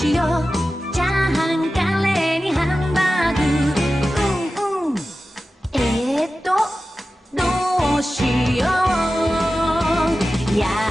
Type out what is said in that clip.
しよう。チャーハンカレーにハンバーグ。うんうん。えー、っとどうしよう。や